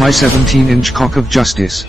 My 17-inch cock of justice.